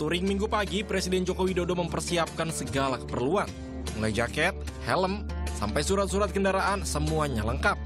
touring minggu pagi, Presiden Joko Widodo mempersiapkan segala keperluan. Mulai jaket, helm, sampai surat-surat kendaraan, semuanya lengkap.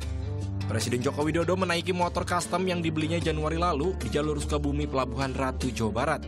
Presiden Joko Widodo menaiki motor custom yang dibelinya Januari lalu di jalur Sukabumi Pelabuhan Ratu, Jawa Barat.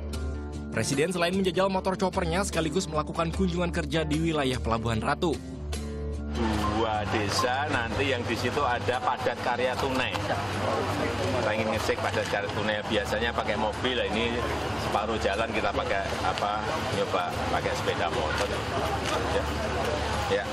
Presiden selain menjajal motor choppernya sekaligus melakukan kunjungan kerja di wilayah Pelabuhan Ratu. Dua desa nanti yang di situ ada padat karya tunai. Kita ingin ngecek padat karya tunai biasanya pakai mobil, ini separuh jalan kita pakai apa? Nyoba pakai sepeda motor. Ya. ya.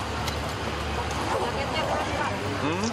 Hmm?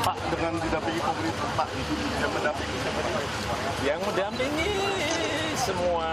Pak dengan didampingi pemerintah Pak itu yang mendampingi siapa? Yang mendampingi semua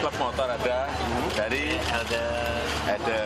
klub motor ada dari ada ada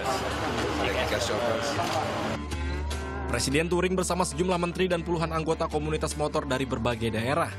Presiden touring bersama sejumlah menteri dan puluhan anggota komunitas motor dari berbagai daerah.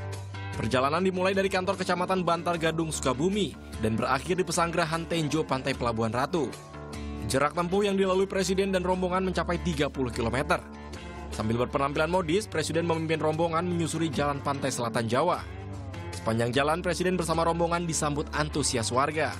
Perjalanan dimulai dari kantor Kecamatan Bantar Gadung, Sukabumi, dan berakhir di Pesanggerahan Tenjo, Pantai Pelabuhan Ratu. Jarak tempuh yang dilalui Presiden dan rombongan mencapai 30 km. Sambil berpenampilan modis, Presiden memimpin rombongan menyusuri jalan pantai selatan Jawa. Sepanjang jalan, Presiden bersama rombongan disambut antusias warga.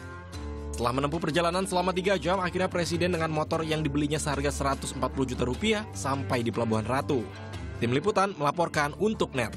Setelah menempuh perjalanan selama 3 jam, akhirnya Presiden dengan motor yang dibelinya seharga 140 juta rupiah sampai di Pelabuhan Ratu. Tim Liputan melaporkan untuk NET.